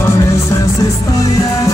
por esas historias.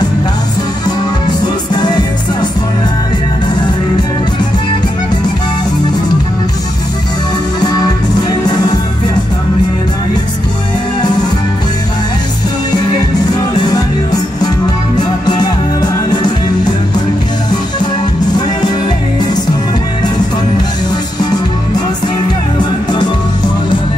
as.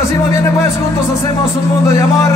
los hijos viene pues juntos hacemos un mundo de amor.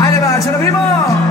Ahí le va, se lo primo.